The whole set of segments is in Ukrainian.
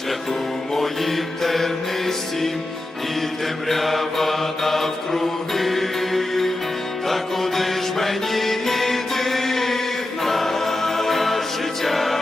шляху моїм тернистім і темрява навкруги, та куди ж мені йти на життя?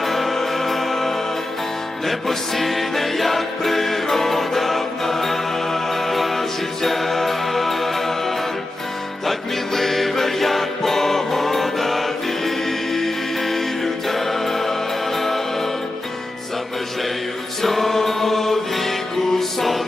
Не постійне, як природа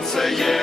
сонце є.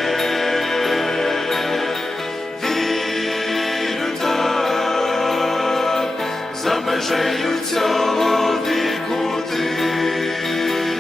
Вірю так, за межею цього віку ти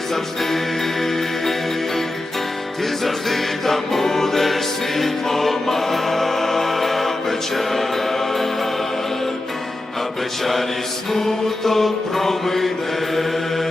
завжди, ти завжди там будеш світлом, а печаль, а печаль і смуток промине.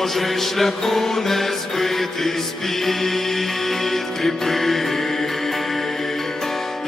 Поможи шляху не збитись підкріпи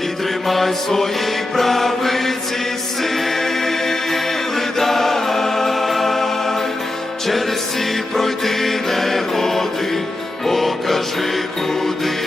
і тримай свої правиці сили дай, через ці пройти негоди, покажи, куди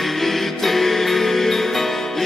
йти,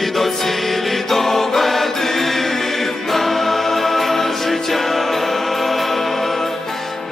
і до цілі доведи на життя,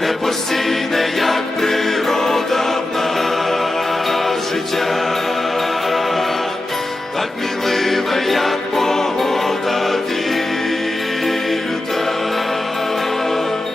непостійне, як природа в нас життя, так мінливе, як погода вірю так,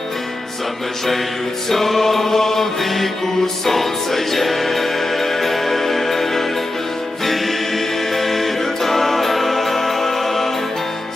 за межею цього віку сонце є.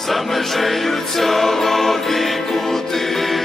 За межею цього віку ти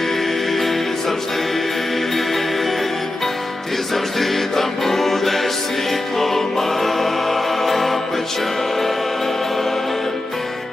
там будеш світлом, а печаль,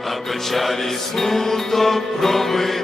а печаль і смуток промине.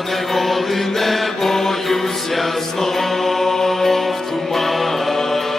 Та неволи не боюсь я знов туман,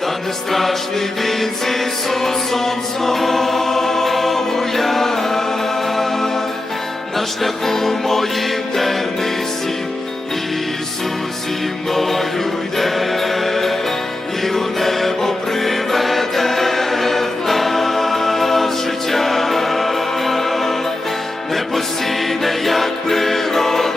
та не страшний він з Ісусом знову я. На шляху моїм тернистім Ісус зі мною йде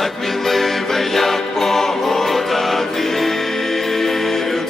так мінливе, як погода вірю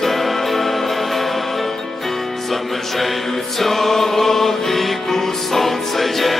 за межею цього віку сонце є.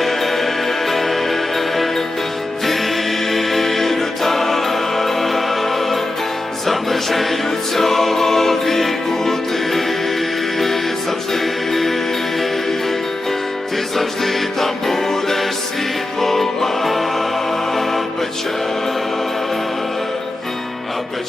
Вірю за межею цього віку ти завжди, ти завжди там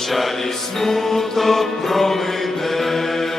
печалі смуток промине.